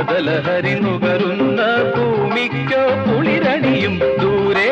സുഖദലഹരി നുകരുന്ന ഭൂമിക്കോ പുളിരണിയും ദൂരെ.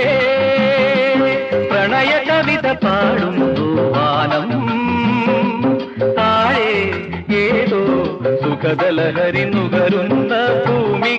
പ്രണയ കവിത പാടുന്നു വാനം താഴെ ഏതോ സുഖദലഹരി നുകരുന്ന ഭൂമിക്കോ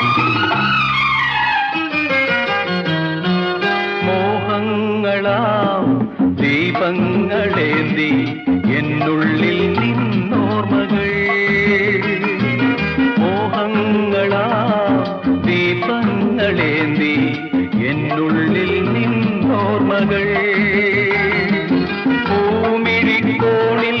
ഭൂമിഴിക്കോണിൽ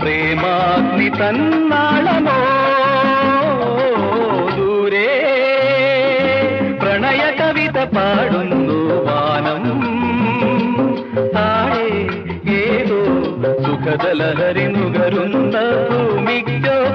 പ്രേമാഗ്നി തന്നാളമോ? ദൂരെ പ്രണയ കവിത നുകരുന്ന ഭൂമിക്കോ?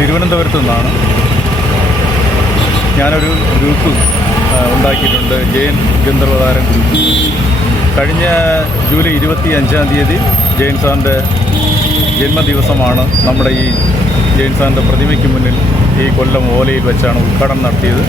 തിരുവനന്തപുരത്ത് നിന്നാണ്. ഞാനൊരു ഗ്രൂപ്പ് ഉണ്ടാക്കിയിട്ടുണ്ട്. ജയൻ ഗന്ധർവതാരം ഗ്രൂപ്പ്. കഴിഞ്ഞ ജൂലൈ ഇരുപത്തി അഞ്ചാം തീയതി ജയൻ സാറിന്റെ ജന്മദിവസമാണ് നമ്മുടെ ഈ ജയൻ സാറിന്റെ പ്രതിമയ്ക്ക് മുന്നിൽ ഈ കൊല്ലം ഓലയിൽ വെച്ചാണ് ഉദ്ഘാടനം നടത്തിയത്.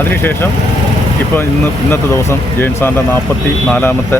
അതിനുശേഷം ഇപ്പോൾ ഇന്ന് ഇന്നത്തെ ദിവസം ജയൻ സാറിന്റെ നാൽപ്പത്തി നാലാമത്തെ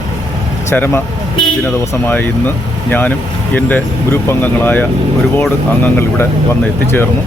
ചരമ ദിന ദിവസമായ ഇന്ന് ഞാനും എന്റെ ഗ്രൂപ്പ് അംഗങ്ങളായ ഒരുപാട് അംഗങ്ങൾ ഇവിടെ വന്ന് എത്തിച്ചേർന്നു.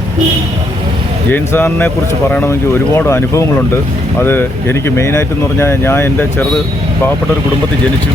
ജെയിൻ സാറിനെ കുറിച്ച് പറയണമെങ്കിൽ ഒരുപാട് അനുഭവങ്ങളുണ്ട്. അത് എനിക്ക് മെയിനായിട്ടെന്ന് പറഞ്ഞാൽ ഞാൻ എന്റെ ചെറുത് പാവപ്പെട്ട ഒരു കുടുംബത്തിൽ ജനിച്ചു.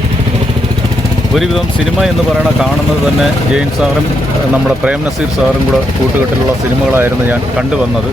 ഒരുവിധം സിനിമ എന്ന് പറയണ കാണുന്നത് തന്നെ ജെയിൻ സാറും നമ്മുടെ പ്രേം നസീർ സാറും കൂടെ കൂട്ടുകെട്ടിലുള്ള സിനിമകളായിരുന്നു ഞാൻ കണ്ടുവന്നത്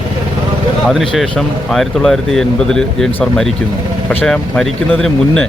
അതിനുശേഷം ആയിരത്തി തൊള്ളായിരത്തി എൺപതിൽ ജെയിൻ സാർ മരിക്കുന്നു. പക്ഷേ മരിക്കുന്നതിന് മുന്നേ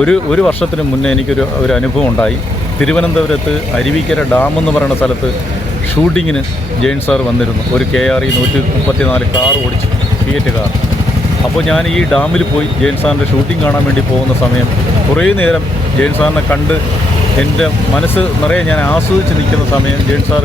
ഒരു ഒരു വർഷത്തിന് മുന്നേ എനിക്കൊരു ഒരു അനുഭവം ഉണ്ടായി. തിരുവനന്തപുരത്ത് അരുവിക്കര ഡാം എന്ന് പറയുന്ന സ്ഥലത്ത് ഷൂട്ടിങ്ങിന് ജെയിൻ സാർ വന്നിരുന്നു. ഒരു കെ ആർ ഇ നൂറ്റി മുപ്പത്തിനാല് കാർ ഓടിച്ചു ഫിയറ്റ് കാർ. അപ്പോൾ ഞാൻ ഈ ഡാമിൽ പോയി ജെയിൻ സാറിന്റെ ഷൂട്ടിംഗ് കാണാൻ വേണ്ടി പോകുന്ന സമയം കുറേ നേരം ജെയിൻ സാറിനെ കണ്ട് എന്റെ മനസ്സ് നിറയെ ഞാൻ ആസ്വദിച്ച് നിൽക്കുന്ന സമയം ജെയിൻ സാർ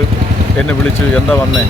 എന്നെ വിളിച്ചു എന്താ വന്നേ?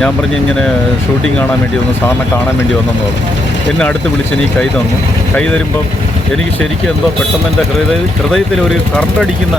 ഞാൻ പറഞ്ഞ് ഇങ്ങനെ ഷൂട്ടിംഗ് കാണാൻ വേണ്ടി വന്നു സാറിനെ കാണാൻ വേണ്ടി വന്നെന്ന് പറഞ്ഞു. എന്നെ അടുത്ത് വിളിച്ച് നീ കൈ തന്നു. കൈ തരുമ്പം എനിക്ക് ശരിക്കും എന്തോ പെട്ടെന്ന് എന്റെ ഹൃദയ ഹൃദയത്തിൽ ഒരു കറണ്ടടിക്കുന്ന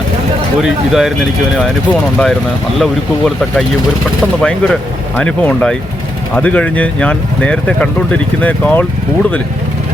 ഒരു ഇതായിരുന്നു എനിക്ക് അനുഭവം ഉണ്ടായിരുന്നത്. നല്ല ഉരുക്ക് പോലത്തെ കയ്യും ഒരു പെട്ടെന്ന് ഭയങ്കര അനുഭവം ഉണ്ടായി. അത് കഴിഞ്ഞ് ഞാൻ നേരത്തെ കണ്ടുകൊണ്ടിരിക്കുന്നതിനേക്കാൾ കൂടുതൽ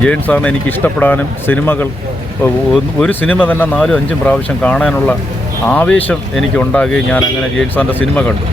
ജയൻ സാറിനെ എനിക്ക് ഇഷ്ടപ്പെടാനും സിനിമകൾ ഒരു സിനിമ തന്നെ നാലും അഞ്ചും പ്രാവശ്യം കാണാനുള്ള ആവേശം എനിക്ക് ഉണ്ടാകുകയും ഞാൻ അങ്ങനെ ജയൻ സാറിന്റെ സിനിമ കണ്ടു.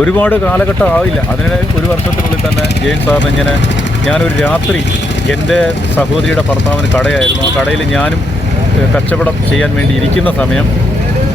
ഒരുപാട് കാലഘട്ടം ആവില്ല അതിന് ഒരു വർഷത്തിനുള്ളിൽ തന്നെ ജയൻ സാറിന് ഇങ്ങനെ ഞാനൊരു രാത്രി എന്റെ സഹോദരിയുടെ ഭർത്താവിന് കടയായിരുന്നു. ആ കടയിൽ ഞാനും കച്ചവടം ചെയ്യാൻ വേണ്ടി ഇരിക്കുന്ന സമയം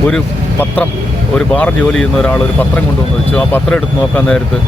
ഒരു പത്രം ഒരു ബാർ ജോലി ചെയ്യുന്ന ഒരാൾ ഒരു പത്രം കൊണ്ടുവന്ന് വെച്ചു. ആ പത്രം എടുത്ത് നോക്കാൻ നേരത്ത്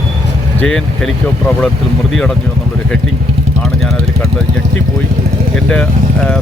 ജയൻ ഹെലികോപ്റ്റർ അപകടത്തിൽ മൃതി അടഞ്ഞു എന്നുള്ളൊരു ഹെഡിങ് ആണ് ഞാനതിൽ കണ്ടത്. ഞെട്ടിപ്പോയി. എന്റെ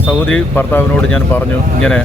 സഹോദരി ഭർത്താവിനോട് ഞാൻ പറഞ്ഞു ഇങ്ങനെ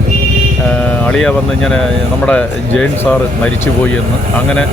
അളിയ വന്ന് ഇങ്ങനെ നമ്മുടെ ജയൻ സാറ് മരിച്ചുപോയി എന്ന്. അങ്ങനെ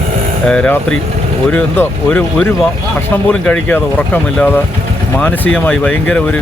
രാത്രി ഒരു എന്തോ ഒരു ഒരു ഭക്ഷണം പോലും കഴിക്കാതെ ഉറക്കമില്ലാതെ മാനസികമായി ഭയങ്കര ഒരു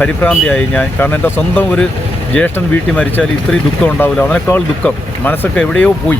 പരിഭ്രാന്തിയായി ഞാൻ. കാരണം എന്റെ സ്വന്തം ഒരു ജ്യേഷ്ഠൻ വീട്ടിൽ മരിച്ചാൽ ഇത്രയും ദുഃഖം ഉണ്ടാവില്ല. അവനേക്കാൾ ദുഃഖം. മനസ്സൊക്കെ എവിടെയോ പോയി.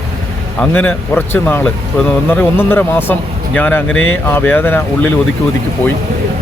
അങ്ങനെ കുറച്ച് നാൾ ഒന്നര ഒന്നൊന്നര മാസം ഞാൻ അങ്ങനെ ആ വേദന ഉള്ളിൽ ഒതുക്കി ഒതുക്കി പോയി.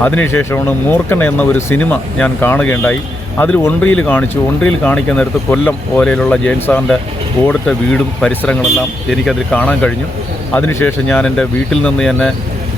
അതിനുശേഷമാണ് മൂർക്കൻ എന്ന ഒരു സിനിമ ഞാൻ കാണുകയുണ്ടായി. അതിൽ ഒൺട്രിയിൽ കാണിച്ചു. ഒൺട്രിയിൽ കാണിക്കുന്ന നേരത്ത് കൊല്ലം പോലെയുള്ള ജെയിൻ സാറിന്റെ ഓടിട്ട വീടും പരിസരങ്ങളെല്ലാം എനിക്കതിൽ കാണാൻ കഴിഞ്ഞു. അതിനുശേഷം ഞാൻ എന്റെ വീട്ടിൽ നിന്ന് തന്നെ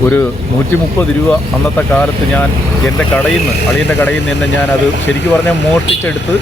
ഒരു നൂറ്റി മുപ്പത് രൂപ അന്നത്തെ കാലത്ത് ഞാൻ എന്റെ കടയിൽ നിന്ന് അളിയന്റെ കടയിൽ നിന്ന് ഞാനത് ശരിക്കും പറഞ്ഞാൽ മോഷ്ടിച്ചെടുത്ത്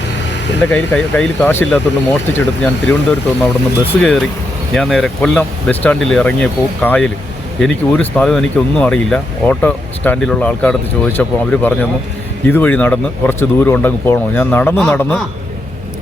എന്റെ കയ്യിൽ കയ്യിൽ കാശില്ലാത്തതുകൊണ്ട് മോഷ്ടിച്ചെടുത്ത് ഞാൻ തിരുവനന്തപുരത്ത് നിന്ന് അവിടെ നിന്ന് ബസ് കയറി ഞാൻ നേരെ കൊല്ലം ബസ് സ്റ്റാൻഡിൽ ഇറങ്ങിയപ്പോൾ കായൽ. എനിക്ക് ഒരു സ്ഥലവും എനിക്കൊന്നും അറിയില്ല. ഓട്ടോ സ്റ്റാൻഡിലുള്ള ആൾക്കാരടുത്ത് ചോദിച്ചപ്പോൾ അവർ പറഞ്ഞു ഇതുവഴി നടന്ന് കുറച്ച് ദൂരം ഉണ്ടെങ്കിൽ പോകണോ ഞാൻ നടന്ന് നടന്ന്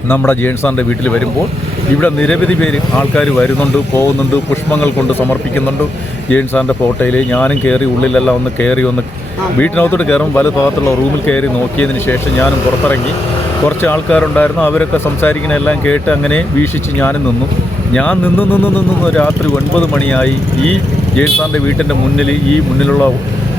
നമ്മുടെ ജെയിൻസാറിന്റെ വീട്ടിൽ വരുമ്പോൾ ഇവിടെ നിരവധി പേര് ആൾക്കാർ വരുന്നുണ്ട് പോകുന്നുണ്ട് പുഷ്പങ്ങൾ കൊണ്ട് സമർപ്പിക്കുന്നുണ്ട്. ജെയിൻസാറിന്റെ ഫോട്ടോയിൽ ഞാനും കയറി ഉള്ളിലെല്ലാം ഒന്ന് കയറി ഒന്ന് വീട്ടിനകത്തോട്ട് കയറും വല ഭാഗത്തുള്ള റൂമിൽ കയറി നോക്കിയതിന് ശേഷം ഞാനും പുറത്തിറങ്ങി. കുറച്ച് ആൾക്കാരുണ്ടായിരുന്നു അവരൊക്കെ സംസാരിക്കുന്ന എല്ലാം കേട്ട് അങ്ങനെ വീക്ഷിച്ച് ഞാനും നിന്നു. ഞാൻ നിന്ന് നിന്ന് നിന്ന് രാത്രി ഒൻപത് മണിയായി. ഈ ജെയിൻസാറിന്റെ വീട്ടിന്റെ മുന്നിൽ ഈ മുന്നിലുള്ള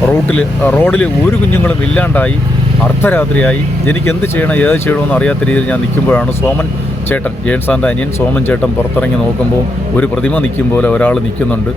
റൂട്ടിൽ റോഡിൽ ഒരു കുഞ്ഞുങ്ങളും ഇല്ലാണ്ടായി. അർദ്ധരാത്രിയായി. എനിക്ക് എന്ത് ചെയ്യണം ഏത് ചെയ്യണമെന്ന് അറിയാത്ത രീതിയിൽ ഞാൻ നിൽക്കുമ്പോഴാണ് സോമൻ ചേട്ടൻ ജെയിൻസാറിന്റെ അനിയൻ സോമൻ ചേട്ടൻ പുറത്തിറങ്ങി നോക്കുമ്പോൾ ഒരു പ്രതിമ നിൽക്കും പോലെ ഒരാൾ നിൽക്കുന്നുണ്ട്.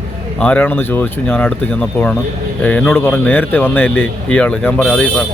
ആരാണെന്ന് ചോദിച്ചു ഞാൻ അടുത്ത് ചെന്നപ്പോഴാണ്. എന്നോട് പറഞ്ഞു നേരത്തെ വന്നതല്ലേ ഇയാൾ? ഞാൻ പറഞ്ഞു അതേ സാർ.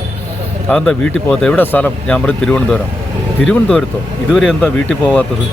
അതെന്താ വീട്ടിൽ പോകാത്ത എവിടെ സ്ഥലം? ഞാൻ പറഞ്ഞു തിരുവനന്തപുരം. തിരുവനന്തപുരത്തോ? ഇതുവരെ എന്താ വീട്ടിൽ പോകാത്തത്?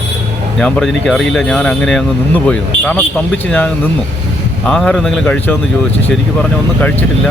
ഞാൻ പറഞ്ഞു എനിക്കറിയില്ല ഞാൻ അങ്ങനെ അങ്ങ് നിന്നു പോയിരുന്നു കാരണം സ്തംഭിച്ച് ഞാൻ നിന്നു. ആഹാരം എന്തെങ്കിലും കഴിച്ചോ എന്ന് ചോദിച്ചു ശരിക്കും പറഞ്ഞു ഒന്നും കഴിച്ചിട്ടില്ല.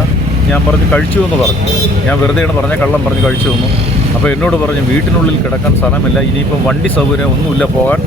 ഞാൻ പറഞ്ഞ് കഴിച്ചു എന്ന് പറഞ്ഞു. ഞാൻ വെറുതെയാണ് പറഞ്ഞ കള്ളം പറഞ്ഞ് കഴിച്ചു തന്നു അപ്പോൾ എന്നോട് പറഞ്ഞു വീട്ടിനുള്ളിൽ കിടക്കാൻ സ്ഥലമില്ല. ഇനിയിപ്പം വണ്ടി സൗകര്യം ഒന്നുമില്ല. പോകാൻ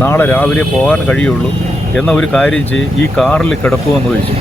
നാളെ രാവിലെ പോകാൻ കഴിയുള്ളൂ. എന്ന ഒരു കാര്യം ചെയ്യും. ഈ കാറിൽ കിടക്കുമെന്ന് ചോദിച്ചു.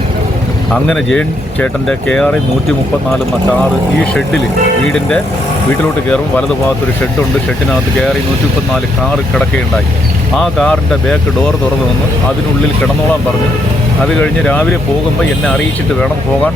അങ്ങനെ ജയൻ ചേട്ടന്റെ കെ ആർ ഐ നൂറ്റി മുപ്പത്തിനാല് കാറ് ഈ ഷെഡിൽ വീടിന്റെ വീട്ടിലോട്ട് കയറും വലതു ഭാഗത്തൊരു ഷെഡുണ്ട്. ഷെഡിനകത്ത് കെ ആർ ഐ നൂറ്റി മുപ്പത്തിനാല് കാറ് കിടക്കുകയുണ്ടായി. ആ കാറിന്റെ ബാക്ക് ഡോർ തുറന്നു വന്ന് അതിനുള്ളിൽ കിടന്നോളാൻ പറഞ്ഞു. അത് കഴിഞ്ഞ് രാവിലെ പോകുമ്പോൾ എന്നെ അറിയിച്ചിട്ട് വേണം പോകാൻ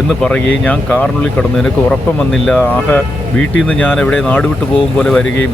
എന്ന് പറയുകയും ഞാൻ കാറിനുള്ളിൽ കിടന്നു. എനിക്ക് ഉറപ്പം വന്നില്ല. ആകെ വീട്ടിൽ നിന്ന് ഞാൻ എവിടെ നാടുവിട്ട് പോകും പോലെ വരികയും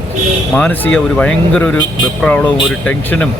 മാനസിക ഒരു ഭയങ്കര ഒരു വിപ്രാവളവും ഒരു ടെൻഷനും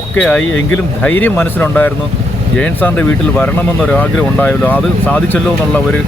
ഒക്കെ ആയി. എങ്കിലും ധൈര്യം മനസ്സിലുണ്ടായിരുന്നു. ജയൻ സാറിന്റെ വീട്ടിൽ വരണമെന്നൊരാഗ്രഹം ഉണ്ടായല്ലോ. അത് സാധിച്ചല്ലോ എന്നുള്ള ഒരു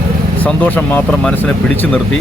സന്തോഷം മാത്രം മനസ്സിനെ പിടിച്ചു നിർത്തി.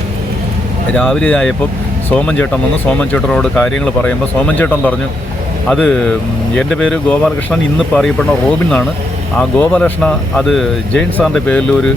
രാവിലെ ആയപ്പോൾ സോമൻ ചേട്ടൻ വന്നു. സോമൻ ചേട്ടനോട് കാര്യങ്ങൾ പറയുമ്പോൾ സോമൻ ചേട്ടൻ പറഞ്ഞു അത് എന്റെ പേര് ഗോപാലകൃഷ്ണൻ ഇന്നിപ്പോൾ അറിയപ്പെടുന്ന റോബിൻ എന്നാണ്. ആ ഗോപാലകൃഷ്ണ അത് ജെയിൻ സാറിന്റെ പേരിൽ ഒരു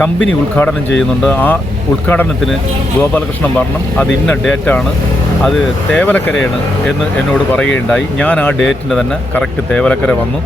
കമ്പനി ഉദ്ഘാടനം ചെയ്യുന്നുണ്ട്. ആ ഉദ്ഘാടനത്തിന് ഗോപാലകൃഷ്ണൻ പറഞ്ഞു അത് ഇന്ന ഡേറ്റ് ആണ് അത് തേവലക്കരയാണ് എന്ന് എന്നോട് പറയുകയുണ്ടായി. ഞാൻ ആ ഡേറ്റിന്റെ തന്നെ കറക്റ്റ് തേവലക്കര വന്നു.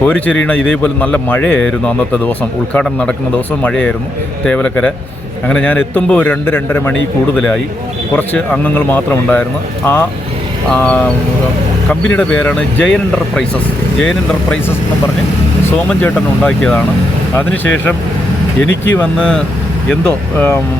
പോരിച്ചെരിയണ ഇതേപോലെ നല്ല മഴയായിരുന്നു അന്നത്തെ ദിവസം. ഉദ്ഘാടനം നടക്കുന്ന ദിവസം മഴയായിരുന്നു തേവലക്കര. അങ്ങനെ ഞാൻ എത്തുമ്പോൾ രണ്ട് രണ്ടര മണി കൂടുതലായി. കുറച്ച് അംഗങ്ങൾ മാത്രം ഉണ്ടായിരുന്നു ആ ആ, കമ്പനിയുടെ പേരാണ് ജയൻ എന്റർപ്രൈസസ് ജയൻ എന്റർപ്രൈസസ് എന്ന് പറഞ്ഞ് സോമൻ ചേട്ടൻ ഉണ്ടാക്കിയതാണ്. അതിനുശേഷം എനിക്ക് വന്ന് എന്തോ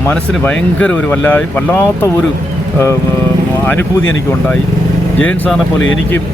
മനസ്സിന് ഭയങ്കര ഒരു വല്ലാ വല്ലാത്ത ഒരു അനുഭൂതി എനിക്കുണ്ടായി. ജയൻ സാറിനെ പോലെ എനിക്കും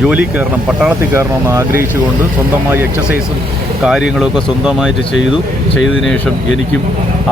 ജോലി കയറണം പട്ടാളത്തിൽ കയറണമെന്ന് ആഗ്രഹിച്ചുകൊണ്ട് സ്വന്തമായി എക്സസൈസും കാര്യങ്ങളൊക്കെ സ്വന്തമായിട്ട് ചെയ്തു. ചെയ്തതിനു ശേഷം എനിക്കും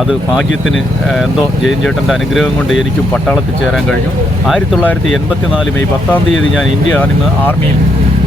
അത് ഭാഗ്യത്തിന് എന്തോ ജയൻ ചേട്ടന്റെ അനുഗ്രഹം കൊണ്ട് എനിക്കും പട്ടാളത്തിൽ ചേരാൻ കഴിഞ്ഞു. ആയിരത്തി തൊള്ളായിരത്തി എൺപത്തി നാല് മെയ് പത്താം തീയതി ഞാൻ ഇന്ത്യ ആർമിയിൽ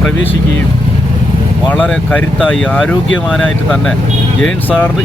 പ്രവേശിക്കുകയും വളരെ കരുത്തായി ആരോഗ്യവാനായിട്ട് തന്നെ ജയൻ സാറിന്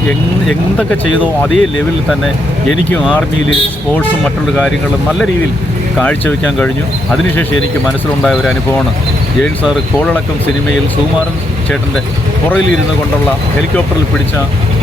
എന്തൊക്കെ ചെയ്തോ അതേ ലെവലിൽ തന്നെ എനിക്കും ആർമിയിൽ സ്പോർട്സും മറ്റുള്ള കാര്യങ്ങളും നല്ല രീതിയിൽ കാഴ്ചവെക്കാൻ കഴിഞ്ഞു. അതിനുശേഷം എനിക്ക് മനസ്സിലുണ്ടായ ഒരു അനുഭവമാണ്. ജയൻ സാർ കോളടക്കം സിനിമയിൽ സുകുമാരൻ ചേട്ടന്റെ പുറകിലിരുന്നു കൊണ്ടുള്ള ഹെലികോപ്റ്ററിൽ പിടിച്ച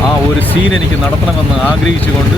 ആ ഒരു സീൻ എനിക്ക് നടത്തണമെന്ന് ആഗ്രഹിച്ചുകൊണ്ട്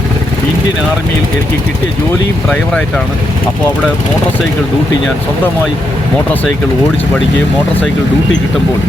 ഇന്ത്യൻ ആർമിയിൽ എനിക്ക് കിട്ടിയ ജോലിയും ഡ്രൈവറായിട്ടാണ്. അപ്പോൾ അവിടെ മോട്ടോർ സൈക്കിൾ ഡ്യൂട്ടി ഞാൻ സ്വന്തമായി മോട്ടോർ സൈക്കിൾ ഓടിച്ച് പഠിക്കുകയും മോട്ടോർ സൈക്കിൾ ഡ്യൂട്ടി കിട്ടുമ്പോൾ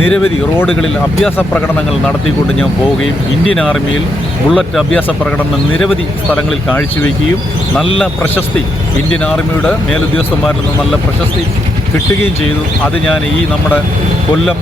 നിരവധി റോഡുകളിൽ അഭ്യാസ പ്രകടനങ്ങൾ നടത്തിക്കൊണ്ട് ഞാൻ പോവുകയും ഇന്ത്യൻ ആർമിയിൽ ബുള്ളറ്റ് അഭ്യാസ പ്രകടനം നിരവധി സ്ഥലങ്ങളിൽ കാഴ്ചവെക്കുകയും നല്ല പ്രശസ്തി ഇന്ത്യൻ ആർമിയുടെ മേലുദ്യോഗസ്ഥന്മാരിൽ നിന്ന് നല്ല പ്രശസ്തി കിട്ടുകയും ചെയ്തു. അത് ഞാൻ ഈ നമ്മുടെ കൊല്ലം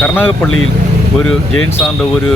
കർണാകപ്പള്ളിയിൽ ഒരു ജെയിൻ സാറിന്റെ ഒരു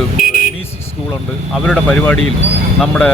സ്കൂളുണ്ട് അവരുടെ പരിപാടിയിൽ നമ്മുടെ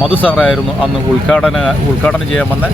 മധു സാറായിരുന്നു അന്ന് ഉദ്ഘാടന ഉദ്ഘാടനം ചെയ്യാൻ വന്ന.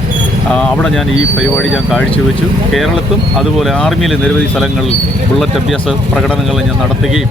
അവിടെ ഞാൻ ഈ പരിപാടി ഞാൻ കാഴ്ചവെച്ചു. കേരളത്തും അതുപോലെ ആർമിയിലെ നിരവധി സ്ഥലങ്ങളിൽ ബുള്ളറ്റ് അഭ്യാസ പ്രകടനങ്ങൾ ഞാൻ നടത്തുകയും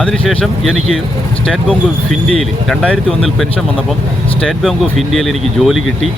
അതിനുശേഷം എനിക്ക് സ്റ്റേറ്റ് ബാങ്ക് ഓഫ് ഇന്ത്യയിൽ രണ്ടായിരത്തി ഒന്നിൽ പെൻഷൻ വന്നപ്പം സ്റ്റേറ്റ് ബാങ്ക് ഓഫ് ഇന്ത്യയിൽ എനിക്ക് ജോലി കിട്ടി.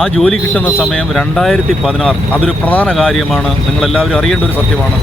ആ ജോലി കിട്ടുന്ന സമയം രണ്ടായിരത്തി പതിനാറ് അതൊരു പ്രധാന കാര്യമാണ്. നിങ്ങളെല്ലാവരും അറിയേണ്ട ഒരു സത്യമാണ്.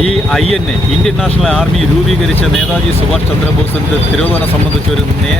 ഈ I N A Indian national army രൂപീകരിച്ച നേതാജി സുഭാഷ് ചന്ദ്രബോസിന്റെ തിരോധനം സംബന്ധിച്ച ഒരു നേ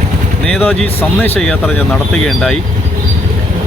നേതാജി സന്ദേശ യാത്ര ഞാൻ നടത്തുകയുണ്ടായി.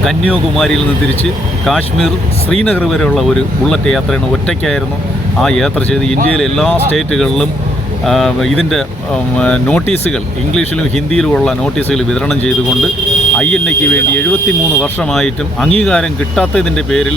കന്യാകുമാരിയിൽ നിന്ന് തിരിച്ച് കാശ്മീർ ശ്രീനഗർ വരെയുള്ള ഒരു ബുള്ളറ്റ് യാത്രയാണ് ഒറ്റയ്ക്കായിരുന്നു. ആ യാത്ര ചെയ്ത് ഇന്ത്യയിലെ എല്ലാ സ്റ്റേറ്റുകളിലും ഇതിന്റെ നോട്ടീസുകൾ ഇംഗ്ലീഷിലും ഹിന്ദിയിലുമുള്ള നോട്ടീസുകൾ വിതരണം ചെയ്തുകൊണ്ട് ഐ എൻ എക്ക് വേണ്ടി എഴുപത്തി മൂന്ന് വർഷമായിട്ടും അംഗീകാരം കിട്ടാത്തതിന്റെ പേരിൽ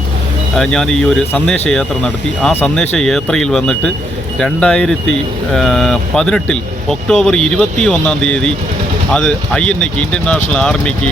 ഞാൻ ഈ ഒരു സന്ദേശയാത്ര നടത്തി. ആ സന്ദേശയാത്രയിൽ വന്നിട്ട് രണ്ടായിരത്തി പതിനെട്ടിൽ ഒക്ടോബർ ഇരുപത്തി ഒന്നാം തീയതി അത് ഐ എൻ എക്ക് ഇന്ത്യൻ നാഷണൽ ആർമിക്ക്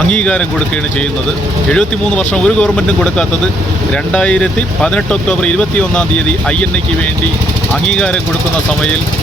അംഗീകാരം കൊടുക്കുകയാണ് ചെയ്യുന്നത്. എഴുപത്തി മൂന്ന് വർഷം ഒരു ഗവൺമെന്റും കൊടുക്കാത്തത്. രണ്ടായിരത്തി പതിനെട്ട് ഒക്ടോബർ ഇരുപത്തി ഒന്നാം തീയതി ഐ എൻ എക്ക് വേണ്ടി അംഗീകാരം കൊടുക്കുന്ന സമയത്ത്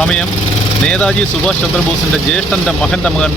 സമയം നേതാജി സുഭാഷ് ചന്ദ്രബോസിന്റെ ജ്യേഷ്ഠന്റെ മകന്റെ മകൻ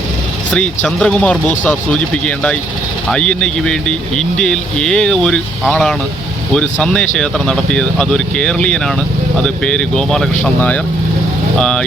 ശ്രീ ചന്ദ്രകുമാർ ബോസ് സാർ സൂചിപ്പിക്കുകയുണ്ടായി. ഐ എൻ എക്ക് വേണ്ടി ഇന്ത്യയിൽ ഏക ഒരു ആളാണ് ഒരു സന്ദേശയാത്ര നടത്തിയത്. അതൊരു കേരളീയനാണ്. അത് പേര് ഗോപാലകൃഷ്ണൻ നായർ.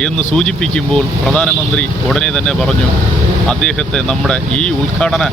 എന്ന് സൂചിപ്പിക്കുമ്പോൾ പ്രധാനമന്ത്രി ഉടനെ തന്നെ പറഞ്ഞു അദ്ദേഹത്തെ നമ്മുടെ ഈ ഉദ്ഘാടന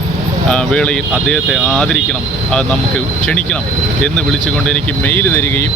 വേളയിൽ അദ്ദേഹത്തെ ആദരിക്കണം. അത് നമുക്ക് ക്ഷണിക്കണം. എന്ന് വിളിച്ചുകൊണ്ട് എനിക്ക് മെയിൽ തരികയും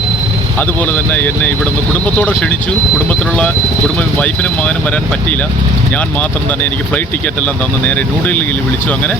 അതുപോലെ തന്നെ എന്നെ ഇവിടുന്ന് കുടുംബത്തോടെ ക്ഷണിച്ചു. കുടുംബത്തിലുള്ള കുടുംബ വൈഫിനും മകനും വരാൻ പറ്റിയില്ല. ഞാൻ മാത്രം തന്നെ എനിക്ക് ഫ്ലൈറ്റ് ടിക്കറ്റ് എല്ലാം തന്ന് നേരെ ന്യൂഡൽഹിയിൽ വിളിച്ചു. അങ്ങനെ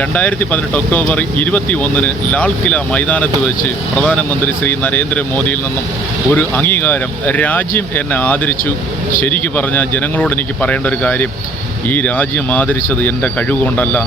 രണ്ടായിരത്തി പതിനെട്ട് ഒക്ടോബർ ഇരുപത്തി ഒന്നിന് ലാൽ കില മൈതാനത്ത് വെച്ച് പ്രധാനമന്ത്രി ശ്രീ നരേന്ദ്രമോദിയിൽ നിന്നും ഒരു അംഗീകാരം രാജ്യം എന്നെ ആദരിച്ചു. ശരിക്കു പറഞ്ഞാൽ ജനങ്ങളോട് എനിക്ക് പറയേണ്ട ഒരു കാര്യം ഈ രാജ്യം ആദരിച്ചത് എന്റെ കഴിവുകൊണ്ടല്ല.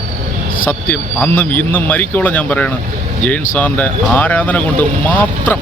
സത്യം അന്നും ഇന്നും മരിക്കോളം ഞാൻ പറയണം. ജെയിൻ സാറിന്റെ ആരാധന കൊണ്ട് മാത്രം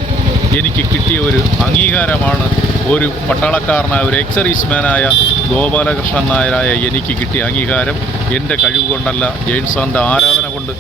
എനിക്ക് കിട്ടിയ ഒരു അംഗീകാരമാണ് ഒരു പട്ടാളക്കാരനായ ഒരു എക്സറീസ്മാനായ ഗോപാലകൃഷ്ണൻ നായരായ എനിക്ക് കിട്ടിയ അംഗീകാരം. എന്റെ കഴിവ് കൊണ്ടല്ല ജെയിൻ സാറിന്റെ ആരാധന കൊണ്ട്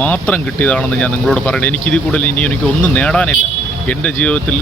മാത്രം കിട്ടിയതാണെന്ന് ഞാൻ നിങ്ങളോട് പറയണം. എനിക്കിത് കൂടുതൽ ഇനി എനിക്ക് ഒന്നും നേടാനില്ല. എന്റെ ജീവിതത്തിൽ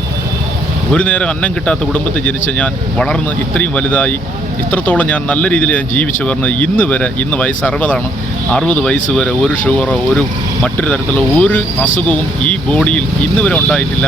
ഒരു നേരം അന്നം കിട്ടാത്ത കുടുംബത്തിൽ ജനിച്ച ഞാൻ വളർന്ന് ഇത്രയും വലുതായി ഇത്രത്തോളം ഞാൻ നല്ല രീതിയിൽ ഞാൻ ജീവിച്ചു പറഞ്ഞ് ഇന്ന് വരെ ഇന്ന് വയസ്സ് അറുപതാണ്. അറുപത് വയസ്സ് വരെ ഒരു ഷുഗറോ ഒരു മറ്റൊരു തരത്തിലുള്ള ഒരു അസുഖവും ഈ ബോഡിയിൽ ഇന്ന് വരെ ഉണ്ടായിട്ടില്ല.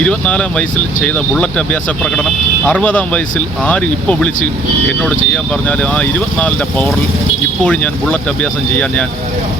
ഇരുപത്തിനാലാം വയസ്സിൽ ചെയ്ത ബുള്ളറ്റ് അഭ്യാസ പ്രകടനം അറുപതാം വയസ്സിൽ ആര് ഇപ്പോൾ വിളിച്ച് എന്നോട് ചെയ്യാൻ പറഞ്ഞാൽ ആ ഇരുപത്തിനാലിന്റെ പവറിൽ ഇപ്പോഴും ഞാൻ ബുള്ളറ്റ് അഭ്യാസം ചെയ്യാൻ ഞാൻ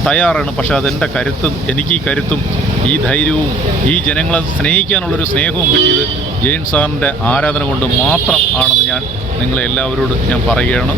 തയ്യാറാണ്. പക്ഷേ അതെന്റെ കരുത്തും എനിക്ക് ഈ കരുത്തും ഈ ധൈര്യവും ഈ ജനങ്ങളെ സ്നേഹിക്കാനുള്ളൊരു സ്നേഹവും കിട്ടിയത് ജെയിൻ സാറിന്റെ ആരാധന കൊണ്ട് മാത്രം ആണെന്ന് ഞാൻ നിങ്ങളെ എല്ലാവരോടും ഞാൻ പറയുകയാണ്.